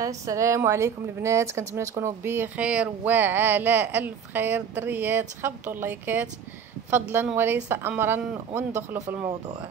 السلام عليكم البنات. كنتمنى تكونوا بخير وعلى ألف خير. الدريات خبطوا اللايكات فضلا وليس امرا وندخلوا في الموضوع.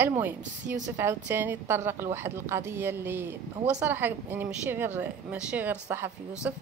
المهم السي يوسف عاوتاني تطرق لواحد القضية اللي هو صراحة يعني ماشي غير ماشي غير الصحفي يوسف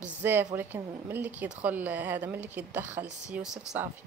بزاف ولكن ملي كيدخل هذا ملي كيتدخل السي يوسف صافي.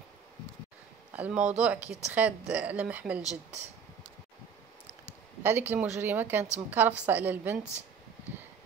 الموضوع كيتخاد على محمل الجد هذيك المجرمة كانت مكرفصة على البنت.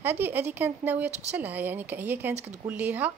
هذه هذه كانت ناوية تقتلها. يعني هي كانت كتقول ليها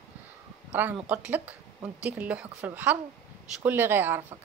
راه نقتلك ونديك نلوحك في البحر شكون اللي غيعرفك؟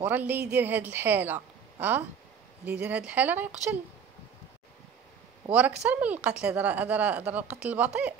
ورا اللي يدير هاد الحالة آه؟ اللي يدير هاد الحالة راه يقتل ورا أكثر من القتل هذا هذا القتل البطيء.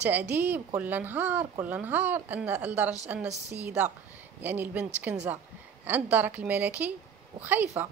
تعذيب كل نهار كل نهار أن لدرجة أن السيدة يعني البنت كنزة عند دارك الملكي وخايفة.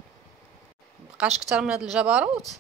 بقاش أكثر من هذا الجبروت.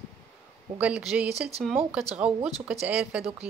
وقال لك جاية تما وكتغوت وكتعرف هذوك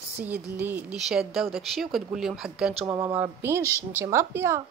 السيد اللي اللي شادة وداكشي وكتقول لهم حقا نتوما ما مربينش انت مربيه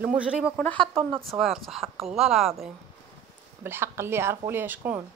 المجرمه كنا حطوا لنا تصوير حق الله العظيم. بالحق اللي عرفوا ليها شكون.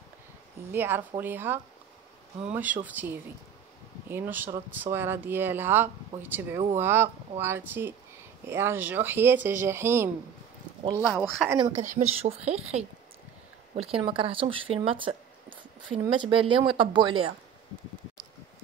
اللي عرفوا ليها هما شوف تيفي ينشروا التصويرة ديالها ويتبعوها وعرفتي يرجعوا حياتها جحيم. والله واخا أنا ما كنحملش شوف خي خي ولكن ما كرهتهمش فين ما فين ما تبان لهم يطبوا عليها.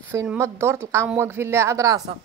فين ما تدور تلقاهم واقفين لها عاد راسها.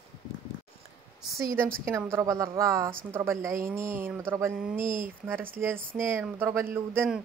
السيدة مسكينة مضروبة للراس مضروبة للعينين مضروبة للنيف مهرس ليها السنان مضروبة للودن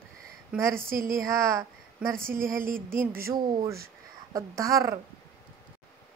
مهرسين ليها مهرسين ليها اليدين بجوج الظهر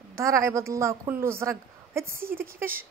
الظهر عباد الله كله زرق. هاد السيدة كيفاش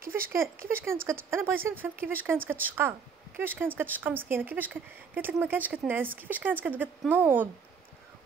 كيفاش كيفاش كانت كت... أنا بغيت نفهم كيفاش كانت كتشقى. كيفاش كانت كتشقى مسكينة؟ كيفاش كان... قالت لك ما كانتش كتنعس. كيفاش كانت كتنوض؟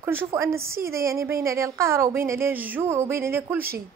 كنشوفوا أن السيدة يعني باين عليها القهر وباين عليها الجوع وباين عليها كل شيء.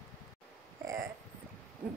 آه،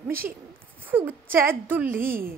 ماشي فوق التعدل اللي هي.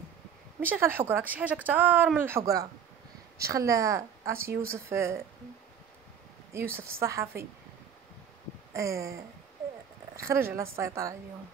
ماشي غير الحقرة شي حاجة كتار من الحقرة. اش خلاها عرفتي يوسف آه، يوسف الصحفي آه، خرج على السيطرة عليهم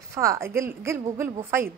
فقلبو قلبو فيض.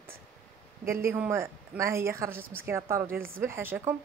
قال لهم ما هي خرجت مسكينة الطارو ديال الزبل حاشاكم.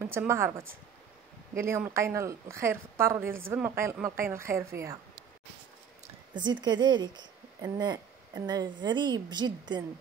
من تما هربت. قال لهم لقينا الخير في الطارو ديال الزبل ما لقينا الخير فيها. زيد كذلك ان أن غريب جدا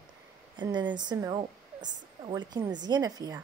أننا نسمعوا ولكن مزيانة فيها.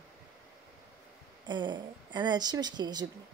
آه أنا هادشي باش كيعجبني.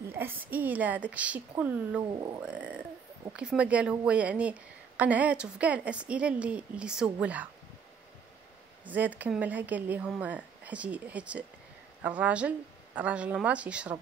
الأسئلة داكشي كله آه وكيف ما قال هو يعني قنعاته في كاع الأسئلة اللي اللي سولها. زاد كملها قال لهم حيت حيت الراجل الراجل المرات يشرب.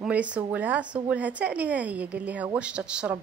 وملي سولها سولها تاع ليها هي. قال لها واش تتشرب؟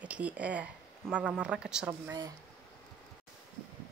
قالت لي آه مره مرة كتشرب معاه.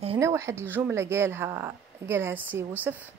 هنا واحد الجملة قالها قالها السي يوسف.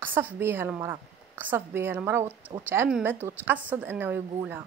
قصف بها المرأة. قصف بها المرأة وتعمد وتقصد أنه يقولها.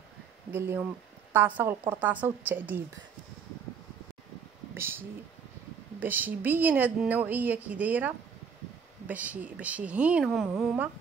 قال لهم الطاسه والقرطاسة والتعذيب باش باش يبين هاد النوعية كي دايرة. باش باش يهينهم هما.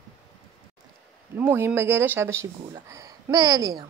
المهم ما قالش باش يقولها. ما علينا.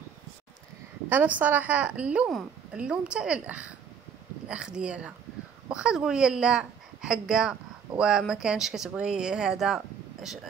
أنا بصراحة اللوم اللوم تاع الاخ الأخ ديالها. واخا تقول يلا حقا وما كانش كتبغي هذا.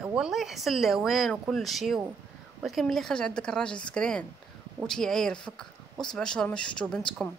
والله يحسن الاوان وكل شيء ولكن ملي خرج عندك الراجل سكران وتيعيرفك وسبع شهور ما شفتو بنتكم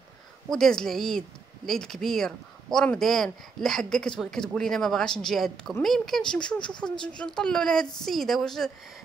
وداز العيد العيد الكبير ورمضان حقا كتبغي كتقولي إنا ما بغاش نجي عندكم. ما يمكنش نمشيو نشوفوا نطلعوا على هاد السيدة. واش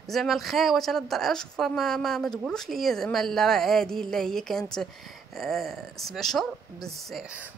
زعما الخاوة تاع الدار شوف ما ما, ما تقولوش ليا زعما لا راه عادي لا هي كانت آه سبع شهور بزاف.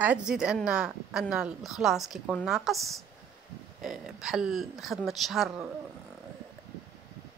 عاد زيد ان أن الخلاص كيكون ناقص. آه بحال خدمة شهر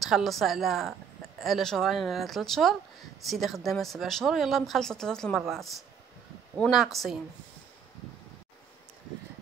تخلص على على شهرين على ثلاث شهور السيدة خدامة سبع شهور يلا مخلصة ثلاث المرات. وناقصين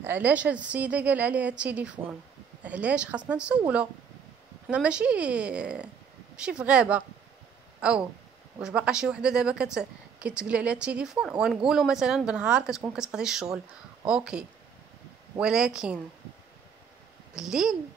علاش هاد السيده قال عليها التليفون؟ علاش خاصنا نسولو؟ حنا ماشي ماشي في غابة. أو واش باقا شي وحدة دابا كت كتقلي عليها التليفون؟ ونقولوا مثلا بنهار كتكون كتقضي الشغل. أوكي. ولكن بالليل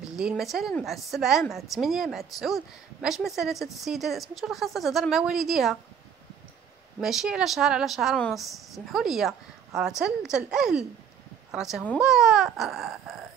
بالليل مثلا مع السبعة مع الثمانية مع التسعود ماش مسألة السيدة سميتو راه خاصها تهضر مع والديها. ماشي على شهر على شهر ونص. سمحوا لي راه حتى الأهل. راه هما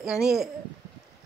يعني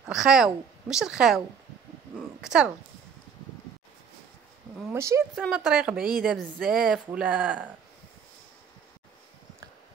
رخاو. مش رخاو. كتر. ماشي زعما طريق بعيدة بزاف ولا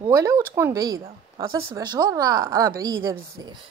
ولو تكون بعيدة. حتى سبع شهور راه بعيدة بزاف.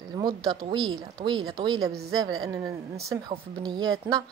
المدة طويلة طويلة طويلة بزاف لأننا نسمحوا في بنياتنا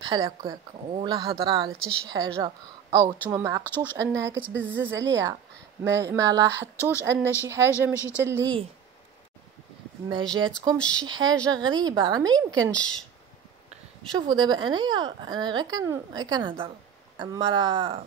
بحال هكاك ولا هضرة على حتى شي حاجة. أو نتوما ما عقتوش أنها كتبزز عليها. ما, ما لاحظتوش أن شي حاجة ماشي تلهيه ما جاتكم شي حاجة غريبة. راه ما يمكنش. شوفوا دابا أنايا أنا غير كان غير كنهضر. أما راه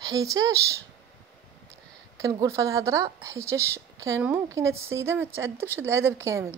حيتاش كنقول في الهضرة حيتاش كان ممكن هاد السيدة ما تعذبش هاد العذاب كامل.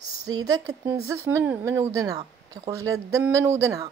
السيدة كتنزف من من ودنها. كيخرج لها الدم من ودنها.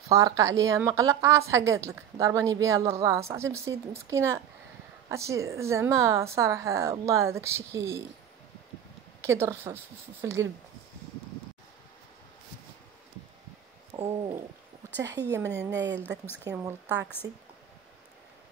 فارقة عليها مقلقه صحه قالت لك ضربني بها للراس. عرفتي السيد مسكينة. عرفتي زعما صراحة والله داكشي كي كيضر في, في القلب. وتحية من هنايا لداك مسكين مول الطاكسي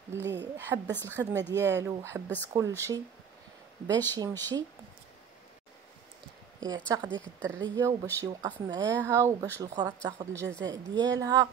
اللي حبس الخدمة ديالو وحبس كل شيء باش يمشي يعتق ديك الدرية وباش يوقف معاها وباش الأخرى تاخذ الجزاء ديالها.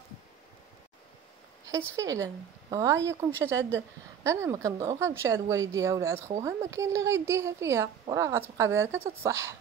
حيت فعلا ها هي كون مشات عند أنا ما كنظن غتمشي عند والديها ولا عند خوها ما كاين اللي غيديها فيها. وراه غتبقى باركه تتصح.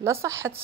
لا صحت.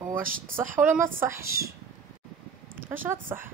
واش تصح ولا ما تصحش؟ اش غتصح؟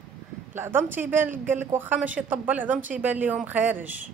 العظم تيبان قال لك واخا ماشي طبل العظم تيبان ليهم خارج.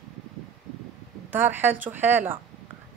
الظهر حالته حالة.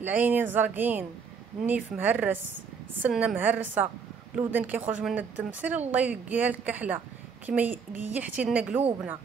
العينين زرقين النيف مهرس السنة مهرسة. الودن كيخرج من الدم سير الله يلقيها لك كحله كيما قيحتي لنا قلوبنا.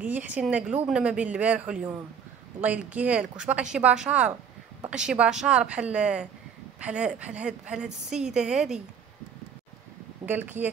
قيحتي لنا قلوبنا ما بين البارح واليوم. الله يلقيها لك. واش باقي شي بشار؟ باقي شي بشار بحال بحال بحال هاد بحال هاد السيدة هادي؟ قال لك هي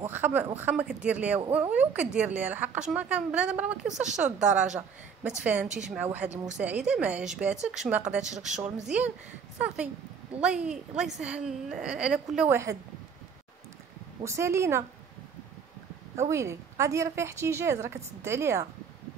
واخا واخا ما كدير ليها ولو كدير ليها لحقاش ما كان بنادم راه ما كيوصلش للدرجة. ما تفاهمتيش مع واحد المساعدة ما عجباتكش ما قداتش لك الشغل مزيان. صافي. الله. الله يسهل على كل واحد. وسالينا. أويلي غادي راه فيها احتجاج راه كتسد عليها.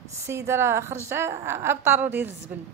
السيدة راه خرجت ابطارو ديال الزبل.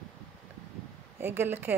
قال لك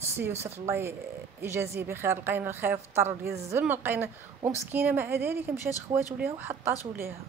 السي يوسف الله يجازيه بخير لقينا الخير في الطر ديال الزبل ما لقينا ومسكينة مع ذلك مشات خواتو ليها وحطاتو ليها.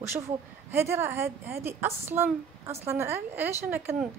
وشوفوا هذه راه هذه أصلا أصلا علاش أنا كن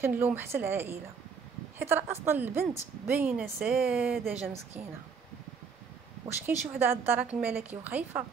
كنلوم حتى العائلة؟ حيت راه أصلا البنت باينة ساذجه مسكينة. واش كاين شي وحدة على الدرك الملكي وخايفة؟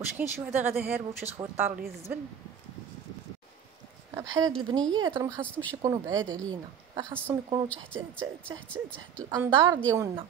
واش كاين شي وحدة غادا هاربة وتمشي تخوي الطارو ديال الزبل؟ بحال هاد البنيات راه ما خاصهمش يكونوا بعاد علينا راه خاصهم يكونوا تحت تحت تحت الأنظار ديالنا.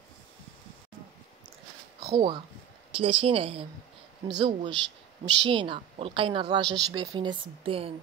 خوها 30 عام مزوج مشينا ولقينا الراجل شبع فينا سبان.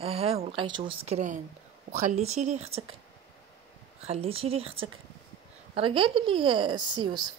أها ولقيتو سكران. وخليتي لي أختك. خليتي لي أختك. راه قال لي السي يوسف؟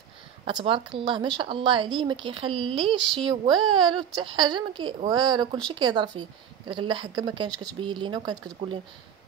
تبارك الله ما شاء الله عليه ما كيخليش والو حتى حاجة ما كي والو كلشي كيهضر فيه. لا حكا ما كانش كتبين لينا وكانت كتقول لنا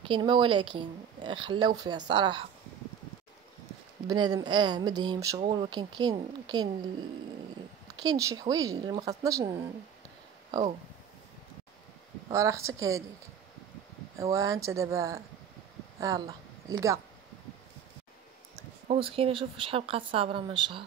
كاين ما ولكن خلاو فيها صراحة. بنادم آه مدهي مشغول ولكن كاين كاين كاين شي حوايج اللي ما خصناش ن... أو. ورا أختك هذيك ايوا أنت دابا آه الله لقى. ومسكينة شوف شحال بقات صابرة من شهر.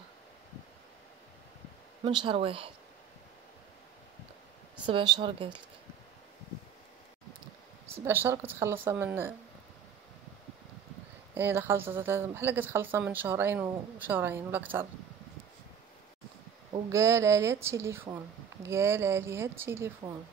من شهر واحد. سبع شهور قالت سبع شهور كتخلصها من يعني الا خلصت بحال كتخلصها من شهرين وشهرين ولا أكثر. وقال عليها التليفون. قال عليها التليفون.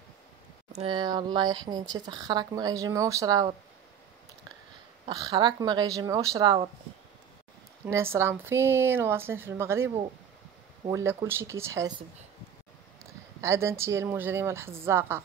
آه الله يحني انت تاخرك ما غيجمعوش راوط أخرك ما غيجمعوش راوط الناس راهم فين واصلين في المغرب و... ولا كلشي كيتحاسب. عاد أنت المجرمة الحزاقة.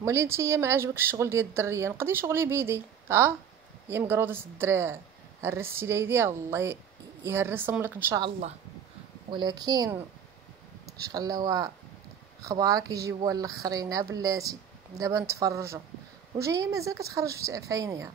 مولي نتيا ما عجبك الشغل ديال الدريه نقضي شغلي بيدي. آه يا مقروضة الدراع هرستي لي يديها الله يهرسهم لك إن شاء الله. ولكن اش خلاوها خبارك يجيبوها الآخرين بلاتي. دابا نتفرجوا. وجاية مازال كتخرج في عينيها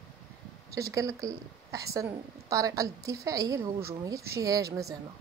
جات قال لك احسن طريقة للدفاع هي الهجوم هي تمشي هاجمه زعما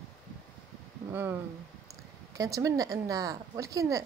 كنتمنى ان ولكن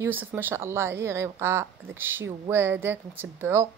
يوسف ما شاء الله عليه غيبقى داكشي هو هذاك نتبعو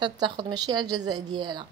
حتى تاخذ ماشي على الجزاء ديالها.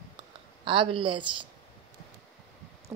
ها بلاتي.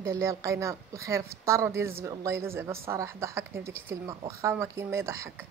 قال لي لقينا الخير في الطر وديال الزبل. والله إلا زعما الصراحة ضحكني بديك الكلمة. واخا ما كاين ما يضحك.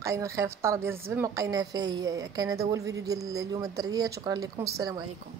لقينا الخير في الطر ديال الزبل ما لقيناه فيها هي. كان هذا هو الفيديو ديال اليوم الدريات شكرا لكم. والسلام عليكم.